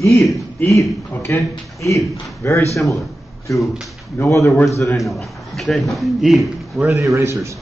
Ir, ir, okay? Ir, very similar to no other words that I know. Okay, ir. Where are the erasers?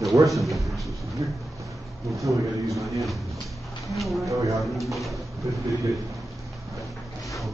There were some erasers in here. Well, so I gotta use my hand. Oh, we are.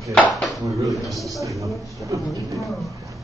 Okay, we really messed this thing up.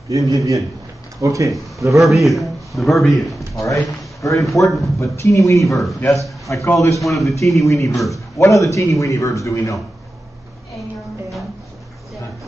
Bien, bien, bien. Okay, the verb ir, the verb ir, all right? Very important, but teeny weeny verb, yes? I call this one of the teeny weeny verbs. What other teeny weeny verbs do we know?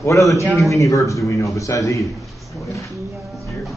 What other teeny weeny verbs do we know besides ir?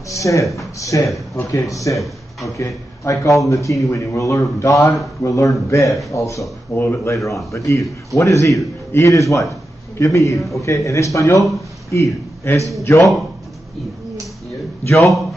Said, said, okay, said, okay. I call them the teeny weeny. We'll learn dog, we'll learn bed also a little bit later on. But eat. what is eat? Eat is what? Give me eat. okay. in español, eat. es yo, yo,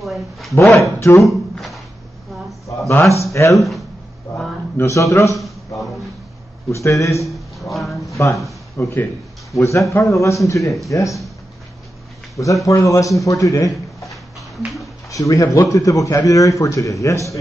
Boy. voy, tú, Vas. vas, él, nosotros, Vamos. ustedes, Van. van. Okay. Was that part of the lesson today? Yes? Was that part of the lesson for today? Mm-hmm. Should we have looked at the vocabulary for today? Yes?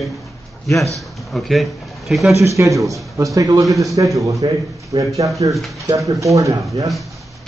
Yes. Okay. Take out your schedules. Let's take a look at the schedule, okay? We have chapter chapter four now, yes?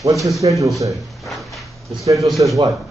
What's the schedule say? The schedule says what?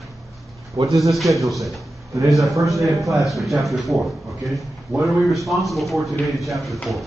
What does the schedule say? Today's our first day of class for chapter four, okay? What are we responsible for today in chapter four?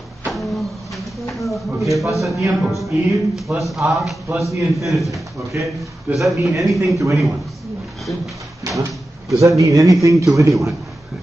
Okay, pasatiempos. Ir plus a plus the infinitive. Okay? Does that mean anything to anyone? Huh? Does that mean anything to anyone?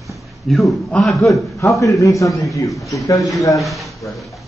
You. Ah, good. How could it mean something to you? Because you have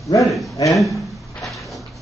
read it and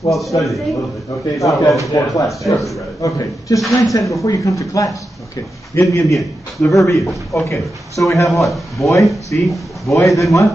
well studied it a little bit. Okay, look at it before yeah. class. Sure. Okay, just glance at it before you come to class. Okay. Bien, bien, bien. The verb ir. Okay. So we have what? Boy. See. Boy. Then what?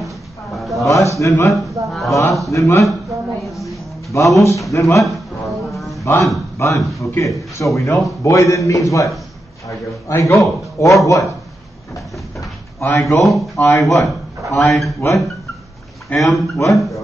Vas. Then what? Va. Then what? Vamos. Then what? Van. Van. Okay. So we know boy then means what? I go. I go. Or what? I go. I what? I what? Am what?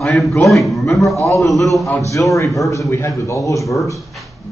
I am going. Remember all the little auxiliary verbs that we had with all those verbs?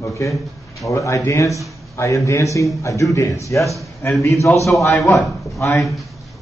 Okay? I dance, I am dancing, I do dance, yes? And it means also I what? I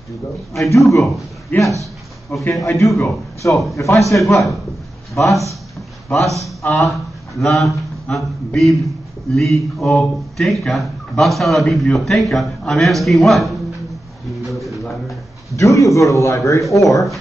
You go. I do go. Yes. Okay, I do go. So if I said what? Vas, vas a la uh, biblioteca, vas a la biblioteca, I'm asking what? Do you go to the library? Do you go to the library or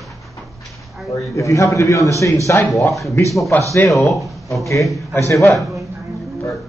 Or you if you happen to be on the same sidewalk, mismo paseo, okay, I say what?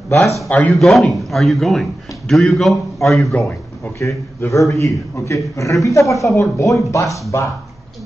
Vas, are you going? Are you going? Do you go? Are you going? Okay, the verb ir. Okay, repita por favor, voy, vas, va.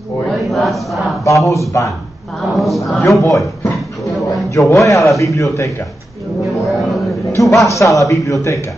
Voy, vas, va. Vamos, van. Vamos, van. Yo voy. Yo voy a la biblioteca. Tú vas a la biblioteca.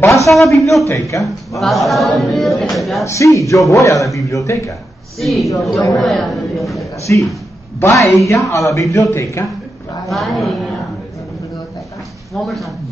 ¿Vas a la biblioteca? ¿Vas a la biblioteca? Sí, yo voy a la biblioteca. Sí, yo voy a la biblioteca. Sí. ¿Va ella a la biblioteca? Time.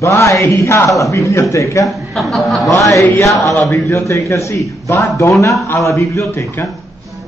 Va ella a la biblioteca. Va ella a la biblioteca, sí. Va Donna a la biblioteca.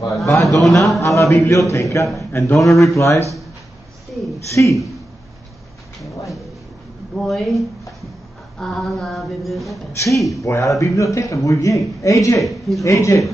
Va Donna a la biblioteca. And Donna replies, Sí. sí. Voy a la biblioteca. Sí, voy a la biblioteca. Muy bien. AJ, AJ.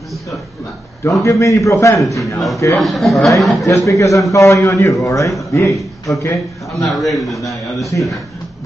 Don't give me any profanity now, okay? All right? Just because I'm calling on you, all right? Bien, okay? I'm not ready tonight. I just Sí.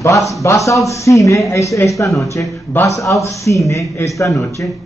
Vas, vas al cine es- esta noche. Vas al cine esta noche.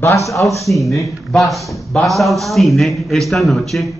Vas al cine. Vas, vas al cine esta noche.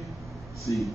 Sí.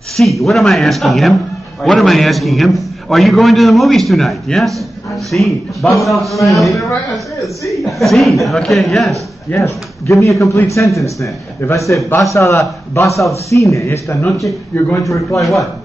Sí. What am I asking him? What am I asking him? Are you going to the movies tonight? Yes. Al cine. right. I said see. Sí, okay, yes, yes. Give me a complete sentence then. If I say vas, a la, vas al cine esta noche, you're going to reply what?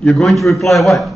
You're going to reply what?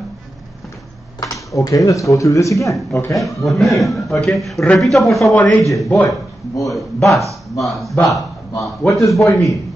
Okay, let's go through this again. Okay, muy bien. Okay, repita por favor, AJ. Boy, Boy. vas, Vas. va. Va. What does boy mean?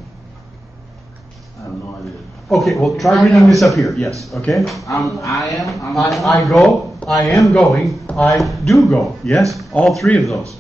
I have no idea. Okay, well try reading this up here. Yes, okay. I'm. I am. I'm. I, I go, I am going, I do go. Yes, all three of those.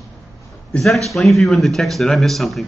Is that explained for you in the text? Did I miss something?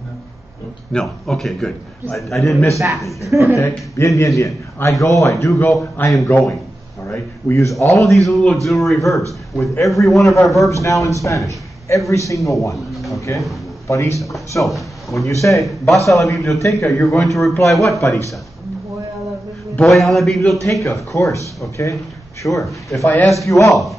No. No. Okay, good. I, I didn't miss anything here. Okay. Bien, bien, bien. I go, I do go, I am going. All right. We use all of these little auxiliary verbs with every one of our verbs now in Spanish. Every single one. Okay. Parisa. So, when you say, vas a la biblioteca, you're going to reply what, Parisa? Voy a la biblioteca, of course, okay? Sure. If I ask you all,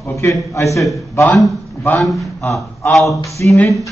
okay, I said, van, van uh, al cine,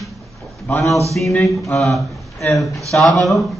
van al cine uh, el sábado,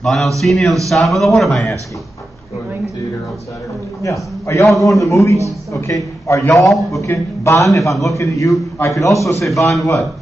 van al cine el sábado, what am I asking? Going to theater on Saturday. Yeah. Are y'all going to the movies? Okay. Are y'all? Okay. Van, if I'm looking at you, I could also say van what?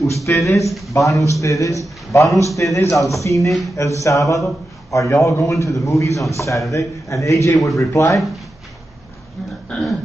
Ustedes, van ustedes, van ustedes al cine el sábado. Are y'all going to the movies on Saturday? And AJ would reply,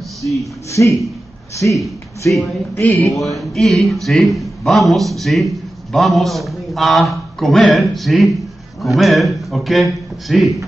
Sí. sí, sí, sí. Voy. Y, y, sí, vamos, sí, vamos a comer, sí, comer, ok, sí.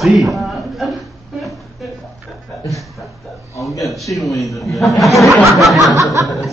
Sí. Oh, we chicken wings.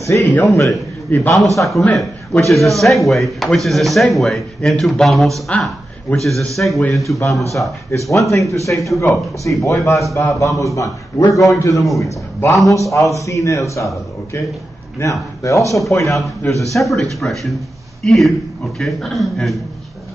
Sí, hombre. Y vamos a comer, which is a segue, which is a segue into vamos a, which is a segue into vamos a. It's one thing to say to go. Sí, voy, vas, va, vamos, van. We're going to the movies. Vamos al cine el sábado, okay? Now, they also point out there's a separate expression, ir, okay? And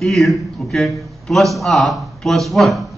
ir, okay, plus a, plus what?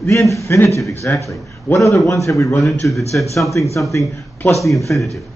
The infinitive, exactly. What other ones have we run into that said something, something plus the infinitive?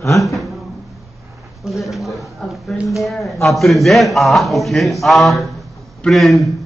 Uh, huh? Was it aprender? a, okay, aprender,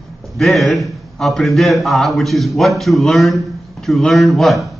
aprender a, which is what to learn, to learn what?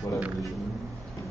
Whatever it is.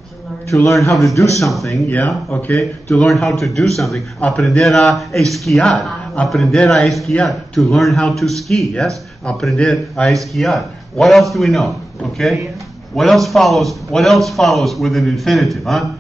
To learn. To learn how to do something, yeah, okay, to learn how to do something. Aprender a esquiar, aprender a esquiar, to learn how to ski, yes? Aprender a esquiar. What else do we know? Okay? What else follows, what else follows with an infinitive, huh?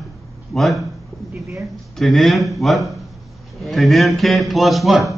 What? Vivir. Tener, what? Tener que plus what?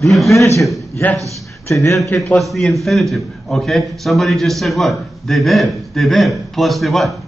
The infinitive, yes. Tener que plus the infinitive. Okay? Somebody just said what? Deber, deber plus the what?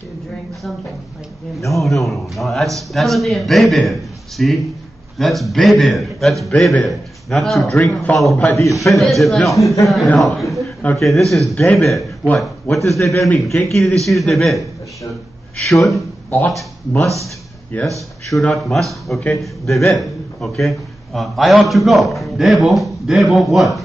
To drink something, like. you No, know. no, no, no. That's that's Some of the- beber. See? That's beber. That's beber. Not to Oh, drink oh. followed by the infinitive. This No, lesson, no. uh, Okay, this is deber. What? What does deber mean? ¿Qué quiere decir deber? I should. should, ought, must, yes, should, ought, must, okay, deber, okay. Uh, I ought to go. Debo, debo what?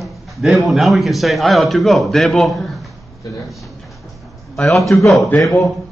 Debo, now we can say I ought to go. Debo, Dinner. I ought to go. Debo,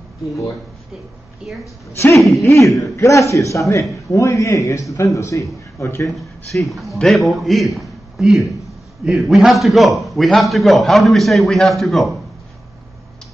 Sí, ir, gracias, amén. Muy bien, estupendo, sí, okay, sí, debo ir, ir, ir. We have to go, we have to go. How do we say we have to go?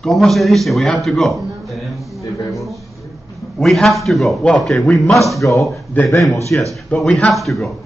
¿Cómo se dice we have to go? Tenemos. Debemos. We have to go. Well, okay, we must go, debemos, yes, but we have to go.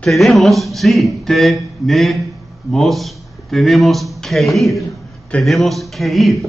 Tenemos. Tenemos, sí, tenemos, tenemos que ir. Tenemos que ir.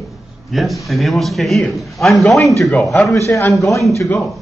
Yes, tenemos que ir. I'm going to go. How do we say I'm going to go?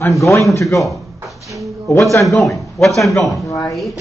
I'm going to go. What's I'm going? What's I'm going? Right.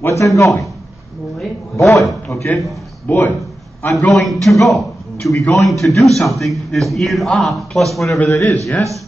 What's I'm going? Boy. Boy, okay? Boy. I'm going to go. To be going to do something is ir a plus whatever that is, yes?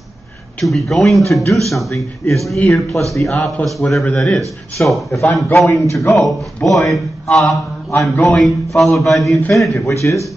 To be going to do something is ir plus the a plus whatever that is. So if I'm going to go, boy, a, I'm going followed by the infinitive, which is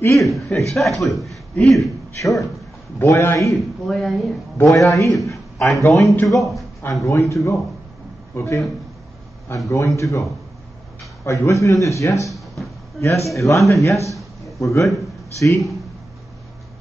ir. Exactly. Ir. Sure. Voy a ir. Boy, I hear. Voy a ir. I'm going to go. I'm going to go. Okay? I'm going to go. Are you with me on this? Yes? Yes? Elanda, yes? We're good? See?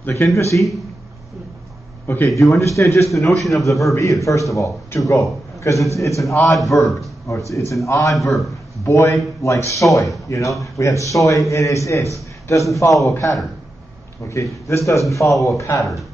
Lakendra, see? Okay, do you understand just the notion of the verb ir, first of all, to go? Because it's, it's an odd verb, or it's, it's an odd verb. Boy, like soy, you know? We have soy, eres, es. Doesn't follow a pattern. Okay? This doesn't follow a pattern.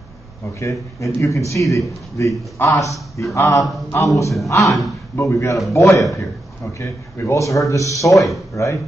Okay? And you can see the, the as, the a, amos, and an, but we've got a boy up here. Okay? We've also heard the soy, right?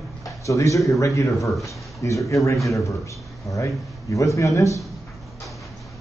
So these are irregular verbs. These are irregular verbs. All right? You with me on this?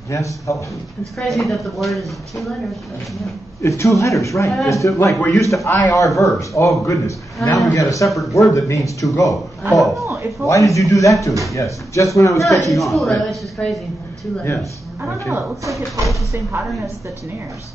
Yes? Oh. It's crazy that the word is two letters, but yeah. It's two letters, right? It's two- like we're used to IR verbs. Oh goodness! Now we uh-huh. got a separate word that means to go. I Call. don't know, it Why did you do that to me? Yes, just when I was No, catching it's on. cool right. though, it's just crazy, two letters. Yes. I don't Okay. know. It looks like it follows the same pattern as the tenors.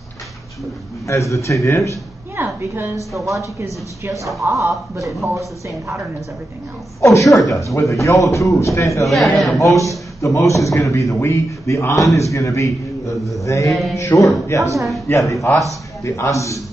As the teners? Yeah, because the logic is it's just off, but it follows the same pattern as everything else. Oh, sure it does. With the yo two, stand there. Yeah, The yeah. most, the most is going to be the we. The on is going to be the, the they. Sure, yes. Okay. Yeah, the us, the us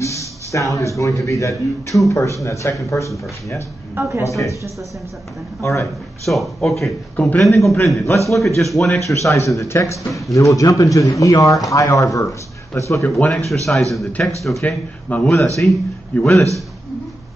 sound is going to be that two person, that second person person. Yes. Okay, so Okay. it's just the same stuff then. All right. So, okay, comprenden, comprenden. Let's look at just one exercise in the text, and then we'll jump into the ER, IR verbs. Let's look at one exercise in the text, okay? Mahmuda, see? You with us?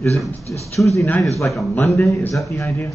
Is it is Tuesday night is like a Monday? Is that the idea?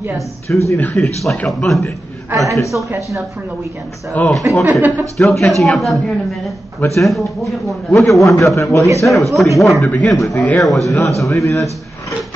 Yes. Tuesday night is like a Monday. I, I'm Okay. still catching up from the weekend, so. Oh, okay. Still We'll get catching up. warmed up from- here in a minute. What's that? We'll, we'll get warmed up. We'll get warmed up. and- Well, he We'll get said it was We'll pretty warm there. to begin with. The air wasn't on, so maybe that's.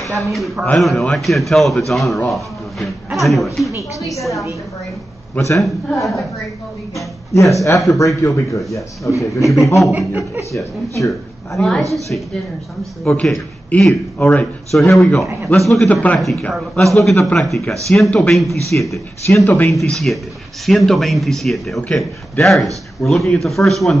That may be part I don't it. know. I can't tell if it's on or off. Okay. I don't know. Anyway, Heat makes We'll me be good sleepy. after break. what's that? After break, we'll be good. Yes, after break you'll be good. Yes, okay, because you'll be home in your case. Yes, sure. Well, I just ate dinner, so I'm sleeping. Okay, ir. All right. So here we go. Let's look at the práctica. Let's look at the práctica. 127. 127. 127. Okay, Darius, we're looking at the first one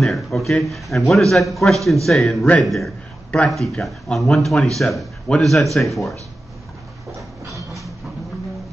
there. Okay, and what does that question say in red there? Práctica on 127. What does that say for us?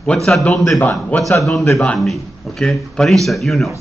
What's a donde van? What's a donde van mean? Okay, Parisa, you know.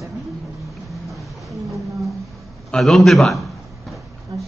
A donde van?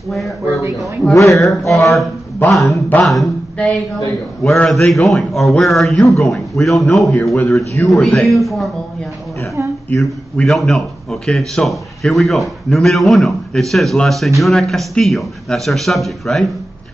Where, Where are we they going? going? Where are van van? They go. Go. Where are they going, or where are you going? We don't know here whether it's you or Be they. you formal, yeah. or- Yeah, you. We don't know. Okay, so here we go. Número uno. It says La Señora Castillo. That's our subject, right?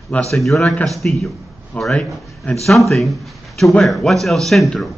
La Señora Castillo. All right, and something to where? What's el centro?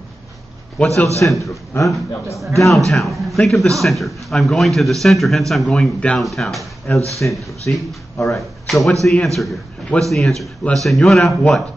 What's el centro? Huh? Downtown. Downtown. Think of the oh. center. I'm going to the center, hence I'm going downtown. El centro. See? All right. So what's the answer here? What's the answer? La señora what?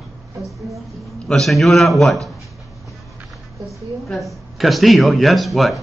La señora what? Gus- Castillo. Yes. What?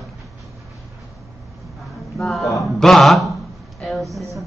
Ba. Ba El Centro.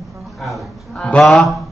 Ba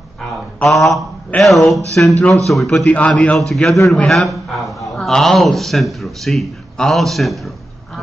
a el centro. So we put the a and the el together, and we have Al. al centro. See? Al centro.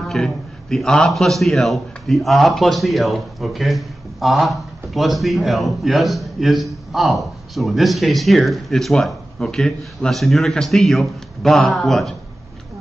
Okay. The a plus the l. The a plus the l. Okay. A plus the l. Yes, is al. So in this case here, it's what? Okay. La señora Castillo ba Al. what?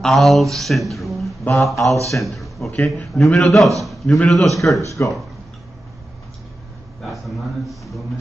Al centro. Va al centro. Okay. Número dos. Número dos. Curtis, go. Las semanas Gómez,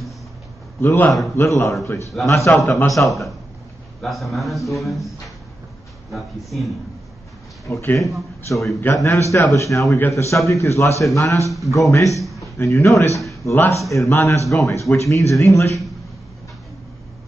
Little louder. Little louder, please. Las- Más alta. Más alta. las semanas Gómez, la piscina. Okay, so we've gotten that established now. We've got the subject is Las Hermanas Gomez, and you notice Las Hermanas Gomez, which means in English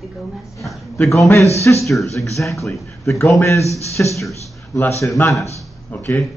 The Gomez sisters. the Gomez sisters, exactly. The Gomez sisters, Las Hermanas. Okay,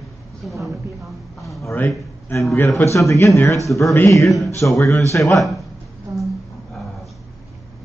all right, and we got to put something in there. It's the verb ir, so we're going to say what?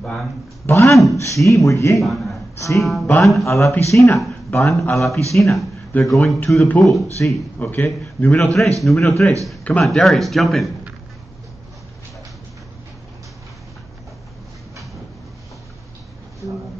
Van, Van, sí, muy bien. van Sí, van a la piscina. Van a la piscina. They're going to the pool. Sí, okay. Número tres, número tres. Come on, Darius, jump in.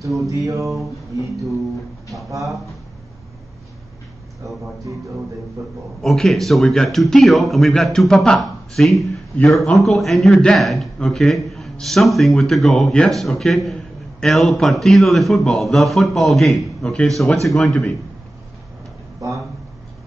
Tu tío y tu papá el partido de fútbol. Okay, so we've got tu tío and we've got tu papá. See, your uncle and your dad. Okay, something with the go. Yes, okay. El partido de fútbol, the football game. Okay, so what's it going to be? Van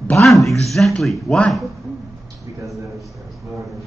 Van, exactly. Why? because there's there's more than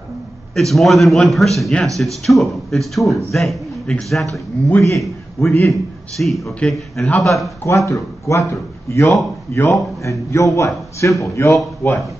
uh, It's more than one person. Yes, it's two of them. It's two of them. They. Exactly. Muy bien. Muy bien. Sí. Okay. And how about cuatro? Cuatro. Yo, yo, and yo what? Simple. Yo what?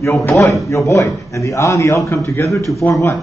Yo boy. Yo boy. And the a and the l come together to form what?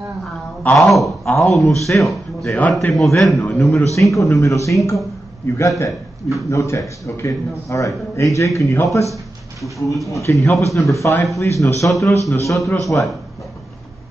Al. Al. Al Museo de Arte Moderno. Número cinco. Número cinco. You got that? No text. Okay. All right. AJ, can you help us? Which, which one? Can you help us number five, please? Nosotros. Nosotros what?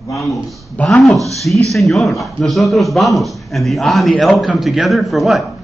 Vamos. Vamos, sí, señor. Ah. Nosotros vamos. And the A and the L come together for what?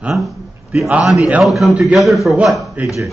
Huh? The A and the L come together for what, AJ?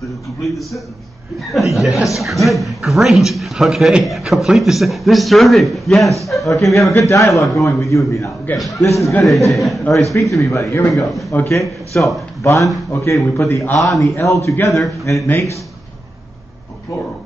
To complete the sentence. yes, good. Great. Okay, complete this. This is terrific. Yes. Okay, we have a good dialogue going with you and me now. Okay, this is good, AJ. All right, speak to me, buddy. Here we go. Okay, so, van, okay, we put the A and the L together and it makes A plural.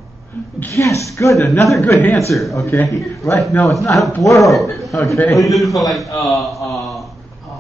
Yes, good. Another good answer. Okay. Right. No, it's not a plural. Are you Okay. looking for like, uh, uh, uh,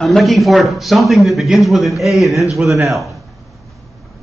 I'm looking for something that begins with an A and ends with an L.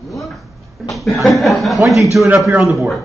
what? I'm pointing to it up here on the board.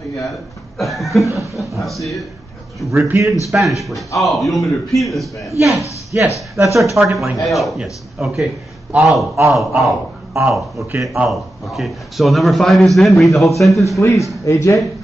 I got it. I see it. Repeat it in Spanish, please. Oh, you want me to repeat it in Spanish? Yes, yes, that's our target language. Al. Yes, okay. Al, al, al, al, okay, al, okay. So number five is then, read the whole sentence, please. AJ?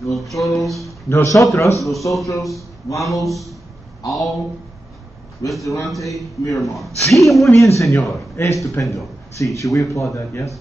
Nosotros, Nosotros, nosotros vamos al restaurante Miramar. sí, muy bien, señor. Estupendo. Sí, should we applaud that? Yes?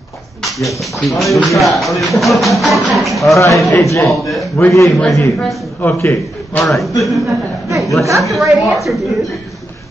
Yes. sí, Don't muy even bien. try. Don't even All right, AJ. Muy bien, muy bien. Okay, all right. Hey, you got the right answer, dude.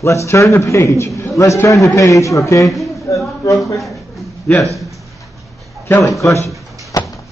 Let's turn the page. Let's turn the page, okay? Uh, real quick, Yes. Kelly, question.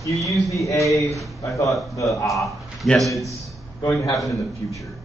you use the A, I thought the ah. Yes. and It's going to happen in the future.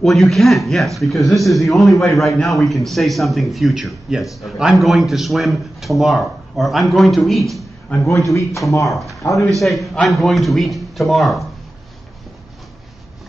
Well, you can, yes, because this is the only way right now we can say something future. Yes. Okay. I'm going to swim tomorrow. Or I'm going to eat. I'm going to eat tomorrow. How do we say I'm going to eat tomorrow?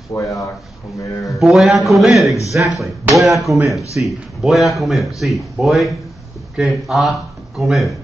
Voy a comer. Voy a comer, exactly. Voy a comer, sí. Voy a comer, sí. Voy okay, a comer.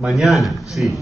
Mañana, sí.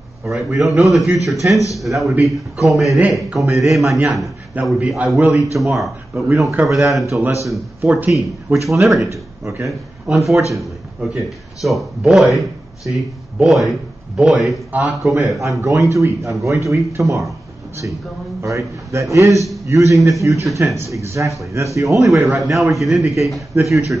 All right, we don't know the future tense. That would be comeré, comeré mañana. That would be I will eat tomorrow. But we don't cover that until lesson 14, which we'll never get to, okay? Unfortunately. Okay, so boy, see, boy, boy, a comer. I'm going to eat. I'm going to eat tomorrow. See, all right? That is using the future tense, exactly. That's the only way right now we can indicate the future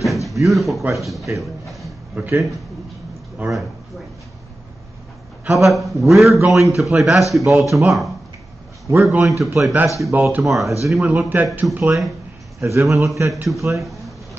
tense. Beautiful question, Caleb. Okay? All right. How about we're going to play basketball tomorrow? We're going to play basketball tomorrow. Has anyone looked at to play? Has anyone looked at to play?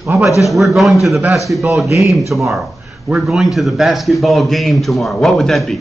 Well, how about just we're going to the basketball game tomorrow? We're going to the basketball game tomorrow. What would that be?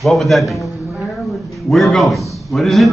What would that be? Where would? We're going. What is it?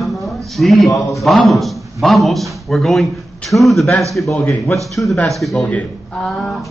See, vamos. Vamos. We're going to the basketball game. What's to the basketball game? Uh,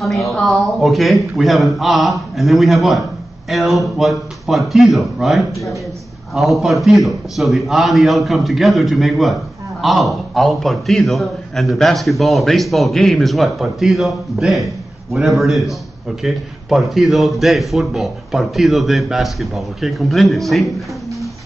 I mean, all. Okay, we have an a, and then we have what? El what? Partido, right? That is. Al partido. So the a and the el come together to make what? Al. Al partido. And the basketball or baseball game is what? Partido de. Whatever it is. Okay? Partido de football. Partido de basketball. Okay? Comprende? See?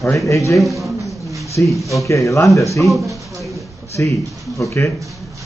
All right, AJ? Sí. Okay. Yolanda, sí? Sí. Okay.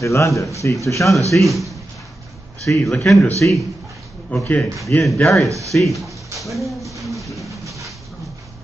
Yolanda, sí. Tashana, sí. Sí. Lakendra, sí. Okay. Bien. Darius, sí.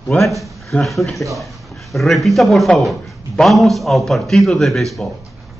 What? okay. Repita por favor. Vamos al partido de béisbol.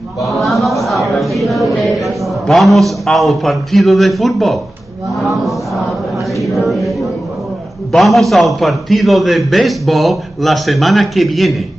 Vamos al partido de béisbol. Vamos al partido de fútbol. Vamos al partido de fútbol. Vamos al partido de béisbol la semana que viene.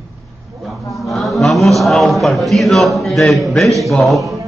Vamos al partido de béisbol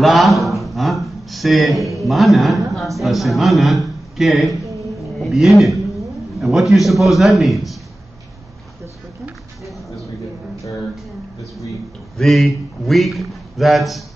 la semana, la uh, semana que viene. And what do you suppose that means? This weekend? This weekend, or this week. The week that's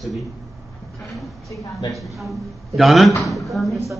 To be. Next week. Donna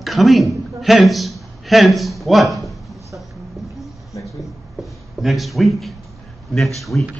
coming. Hence, hence what? Next week. Next week. Next week.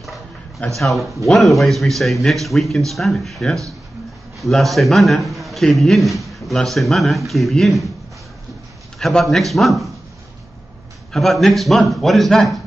That's how one of the ways we say next week in Spanish, yes? La semana que viene. La semana que viene. How about next month? How about next month? What is that?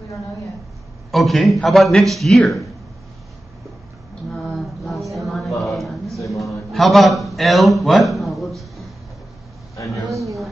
We don't know yet. Okay, how about next year? Uh, la semana La que. semana. How about el what? Oh,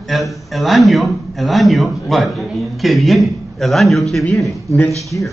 El, el año, el año, what? Que viene. El año que viene. Next year.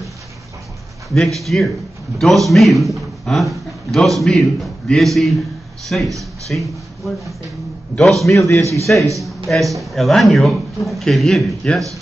Next year. Dos mil, ¿ah? Dos mil dieciséis, ¿sí? What did I say? 2016 es el año que viene, yes?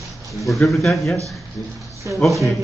We're good with that, yes? Okay.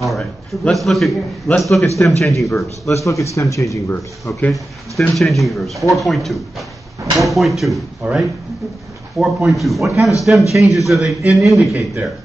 All right. Let's look at, let's look at stem changing verbs. Let's look at stem changing verbs, okay? Stem changing verbs, 4.2. 4.2, all right? 4.2. What kind of stem changes do they in- indicate there?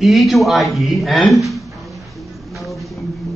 E to E. E IE and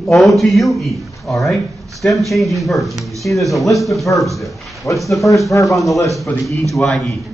O to UE. All right? Stem changing verbs. And you see there's a list of verbs there. What's the first verb on the list for the E to IE?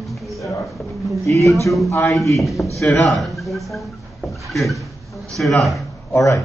E to IE. Cerrar. Good. Cerrar. All right.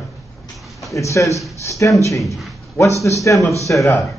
It says stem changing. What's the stem of cerrar?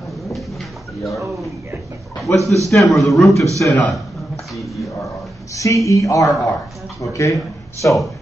What's the stem or the root of cerrar? C-E-R-R. C E R R. Okay? So,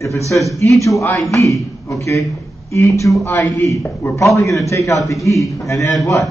if it says E to I E, okay, E to I E, we're probably going to take out the E and add what?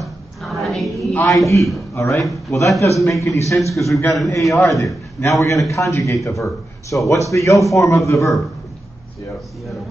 I E. All right? Well, that doesn't make any sense because we've got an AR there. Now we're going to conjugate the verb. So, what's the yo form of the verb?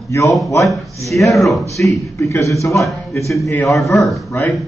Yo, what? Cierro. See, because it's a what? It's an AR verb, right?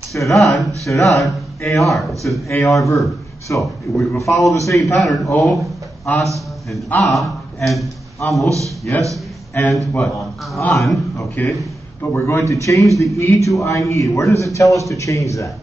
Cerrar, cerrar, AR. It's an AR verb. So we will follow the same pattern. O, as, and a, and amos, yes, and what? On, okay. But we're going to change the E to IE. Where does it tell us to change that?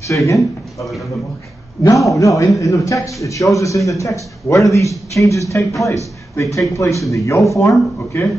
Say again? Other than the book? No, no, in, in the text. It shows us in the text. Where do these changes take place? They take place in the yo form, okay?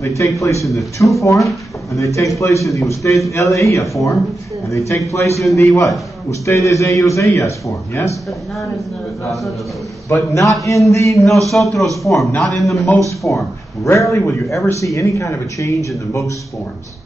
They take place in the tu form, and they take place in the usted, el, ella form, and they take place in the what? Ustedes, ellos, ellas form, yes? But not in the nosotros. But not in the nosotros form, not in the most form. Rarely will you ever see any kind of a change in the most forms.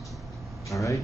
All right?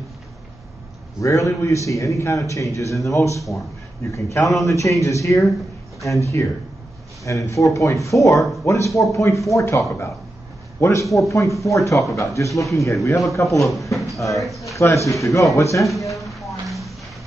Rarely will you see any kind of changes in the most form. You can count on the changes here and here. And in 4.4, what does 4.4 talk about? What does 4.4 talk about? Just looking ahead. We have a couple of uh, classes to go. What's that?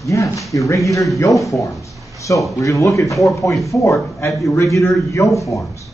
Yes, irregular yo forms. So we're going to look at 4.4 at irregular yo forms.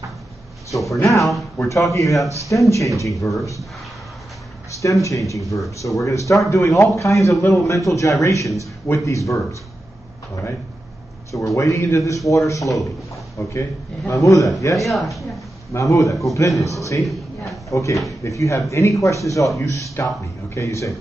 So for now, we're talking about stem changing verbs. Stem changing verbs. So we're going to start doing all kinds of little mental gyrations with these verbs. All right? So we're wading into this water slowly. Okay? Mamuda, yes? Mamuda, comprendes, see? Okay, if you have any questions at all, you stop me, okay? You say,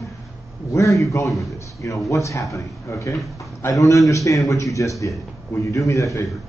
where are you going with this? You know, what's happening, okay? I don't understand what you just did. Will you do me that favor?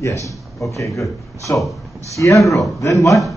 Yes. Okay, good. So, cierro, then what?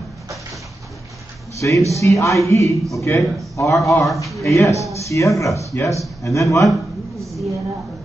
Same C-I-E, okay? R-R-A-S, cierras, yes? And then what?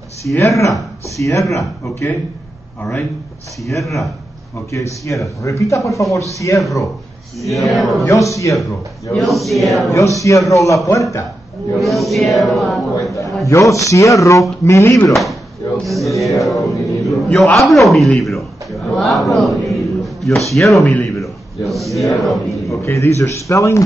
Sierra, Sierra, okay? All right? Sierra, okay, Sierra. Repita por favor, cierro. Cierro. Yo cierro. Yo cierro. Yo cierro la puerta. Yo cierro la puerta. Yo cierro mi libro. Yo cierro mi libro. Yo abro mi libro. Yo abro mi libro. Yo cierro mi libro. Yo cierro mi libro. Okay, these are spelling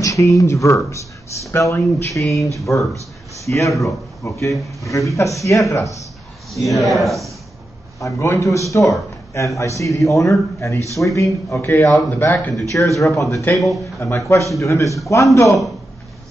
change verbs. Spelling change verbs. Cierro, okay? Repita cierras. Cierras. I'm going to a store and I see the owner and he's sweeping, okay, out in the back and the chairs are up on the table. And my question to him is, ¿Cuándo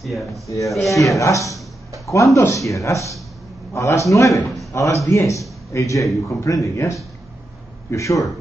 Cierras. cierras? ¿Cuándo cierras? A las nueve, a las diez. AJ, you comprending, yes? You're sure?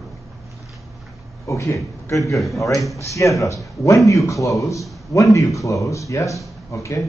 Okay, good, good. All right, cierras. When do you close? When do you close? Yes? Okay.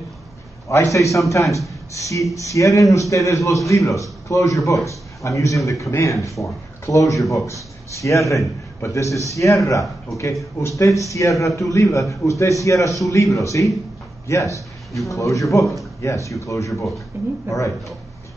I say sometimes, "Ci- cierren ustedes los libros. Close your books. I'm using the command form. Close your books. Cierren. But this is cierra. Okay. Usted cierra tu libro. Usted cierra su libro. See? Yes. You close your book. Yes, you close your book. Mm-hmm. All right.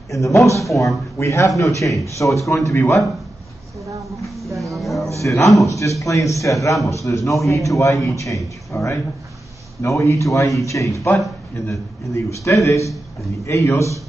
In the most form, we have no change. So it's going to be what? Cerramos, just plain cerramos. There's no E to IE change, all right? No E to IE change. But in the in the ustedes, in the ellos,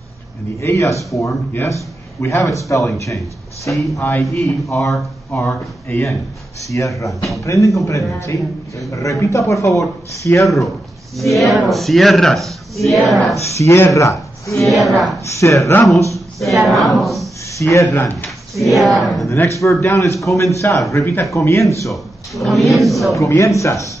in the ellas form, yes, we have it spelling change. C I E R R A N. Cierran. ¿Comprenden? ¿Comprenden? ¿Sí? Repita por favor. Cierro. Cierro. Cierras. Cierras. Cierra. Cierra. Cerramos. Cerramos. Cierran. And the next verb down is comenzar. Repita comienzo. Comienzo. Comienzas.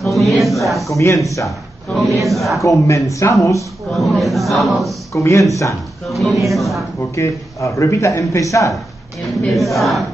Comienzas. Comienza. Comienza. Comenzamos. Comenzamos. Comienzan. Comienza. Ok. Ah, repita empezar. Empezar.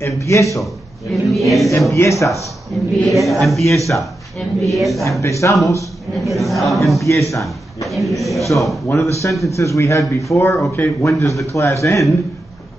Empiezo. Empiezo. Empiezas. Empiezas. Empieza. Empieza. Empezamos. Empezamos. Empiezan. Empieza. So, one of the sentences we had before, okay, when does the class end?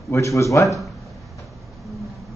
Which was what?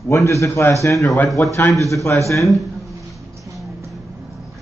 When does the class end, or what, what time does the class end?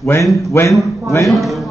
When, when, when?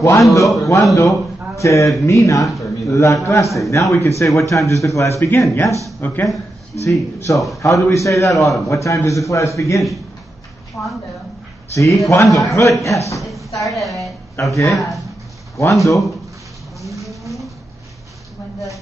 Cuando, cuando termina la clase. Now we can say what time does the class begin? Yes? Okay? See, so how do we say that, Autumn? What time does the class begin? Quando. See, cuando, good, yes. It started at. Okay. Cuando, When the.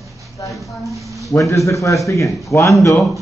When does the class begin? Cuando,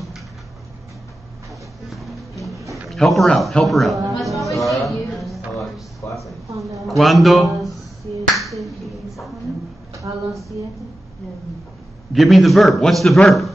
help her out, help her out. Cuando, give me the verb. What's the verb?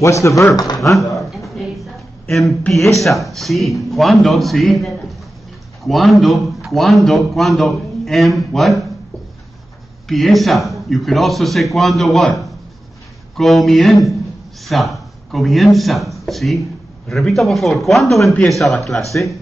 What's the verb? Huh? Empieza. Empieza, sí. Cuando, sí. Cuando, cuando, cuando, em, what? Pieza. You could also say cuando what? Comienza, comienza, ¿sí? Repita por favor, ¿cuándo empieza la clase?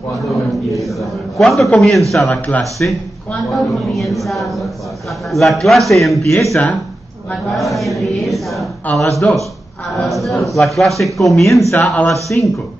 ¿Cuándo empieza? ¿Cuándo comienza la clase? ¿Cuándo comienza la clase? La clase empieza La clase empieza a las dos. a las dos. La clase comienza a las cinco.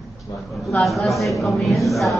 La clase comienza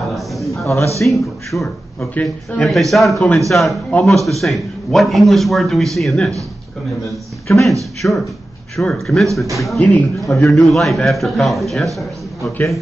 A las cinco, sure. Okay. Sorry. Empezar, comenzar, almost the same. What English word do we see in this? Commitments. Commence, sure, sure. Commencement, the beginning of your new life after college, yes? Okay?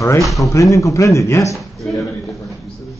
All right, comprenden, comprenden, yes? Do we have any different uses?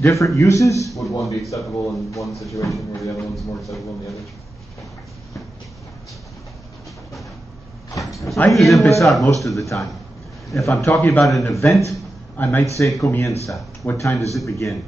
Different uses? Would one be acceptable in one situation where the other one's more acceptable in the other? I use empezar most of the time. If I'm talking about an event, I might say comienza. What time does it begin?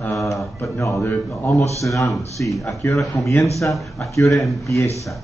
Uh, but no, they're almost synonymous. Sí, a qué hora comienza, a qué hora empieza.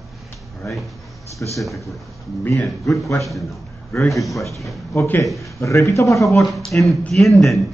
All right, specifically. Bien, good question though. Very good question. Okay, repita por favor, entienden.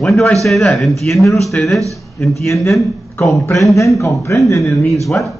When do I say that? ¿Entienden ustedes? ¿Entienden? ¿Comprenden? ¿Comprenden? It means what?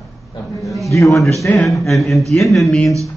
Do you understand? And entienden means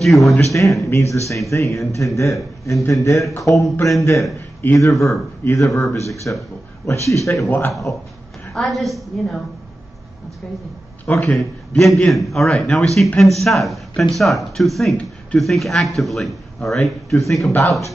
do you understand? It means the same thing. Entender. Entender, comprender. Either verb. Either verb is acceptable. What she say? Wow. I just, you know, that's crazy. Okay. Bien, bien. All right. Now we see pensar. Pensar. To think. To think actively. All right. To think about.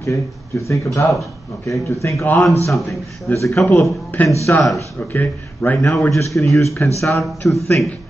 Okay. To think about. Okay. To think on something. There's a couple of pensars. Okay. Right now we're just going to use pensar to think.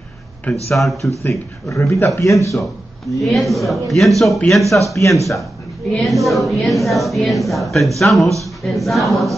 Pensar to think. Repita pienso. Pienso, Pienso, piensas, piensa. pienso, piensas, piensa. Pensamos, Pensamos,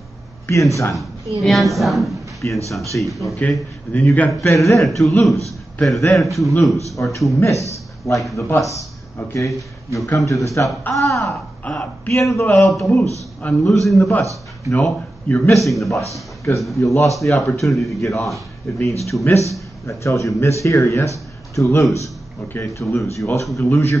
piensan. piensan. Piensan, sí, okay? And then you got perder, to lose. Perder, to lose, or to miss, like the bus, okay? You come to the stop, ah, ah, pierdo el autobús. I'm losing the bus. No, you're missing the bus because you lost the opportunity to get on. It means to miss, that tells you miss here, yes? To lose, okay? To lose. You also can lose your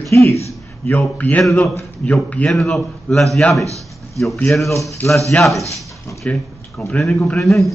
keys. Yo pierdo, yo pierdo las llaves. Yo pierdo las llaves, okay? ¿Comprenden, comprenden?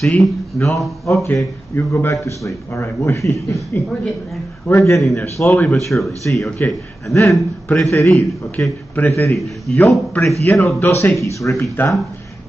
See? No? Okay. You go back to sleep. All right. We're getting there. we're getting there slowly but surely. See? Okay. And then preferir. Okay. Preferir. Yo prefiero dos X. Repita.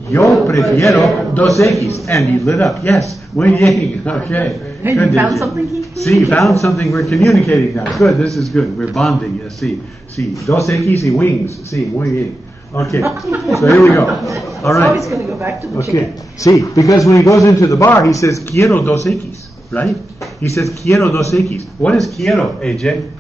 Yo prefiero dos X. And he lit up. Yes. Muy bien. Okay. Hey, Good, you found did something, Keith? See, found something. We're communicating now. Good. This is good. We're bonding. Yes. See. See. Dos X y wings. See. Muy bien. Okay. So here we go. All right. It's always going to go back to the Okay. chicken. See, because when he goes into the bar, he says quiero dos X, right? He says quiero dos X. What is quiero, AJ?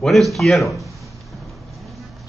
What is quiero?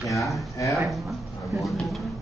Yeah, yeah.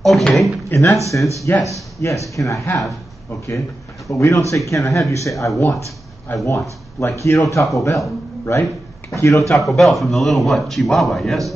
Okay, in that sense, yes, yes. Can I have? Okay, but we don't say can I have. You say I want. I want. Like quiero Taco Bell, right? Quiero Taco Bell from the little what? Chihuahua, yes.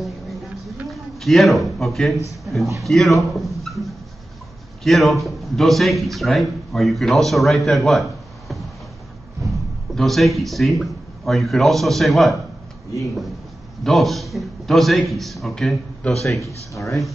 Quiero, okay, and quiero. Quiero dos X, right? Or you could also write that what? Dos X, see? Or you could also say what? Dos. Dos X, okay? Dos X, all right?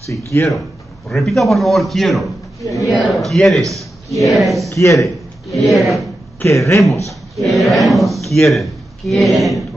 Sí, quiero. Repita por favor, quiero. Quiero. Quieres. Quieres. Quiere. Quiere. Queremos. Queremos. Quieren. Quieren.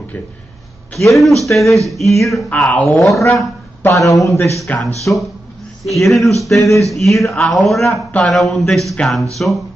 ¿Quieren ustedes ir ahora para un descanso? ¿Quieren ustedes ir ahora para un descanso?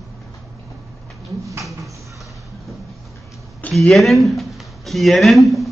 ¿Quieren? ¿Quieren?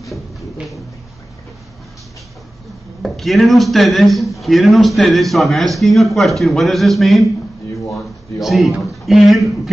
quieren ustedes, quieren ustedes, so I'm asking a question, what does this mean? Sí, ir, ok,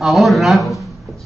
ahorra,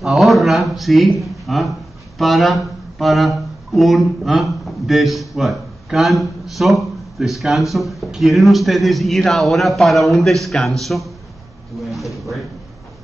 ahorra, sí, ah, para, para un ah, des, what, canso, descanso. ¿Quieren ustedes ir ahora para un descanso?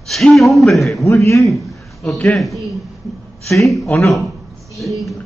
Sí, hombre, muy bien, ok. ¿Sí o no?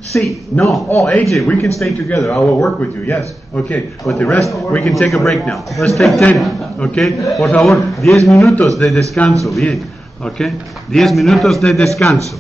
Sí, no. Oh, AJ, we can stay together. I will work with you. Yes. Okay. But the rest, we can take a break now. Let's take 10. Okay. Por favor, 10 minutos de descanso. Bien. Okay. 10 minutos de descanso.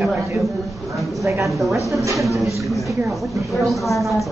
Do chapter two. 'Cause I got the rest of the to just figure out what the hell going on.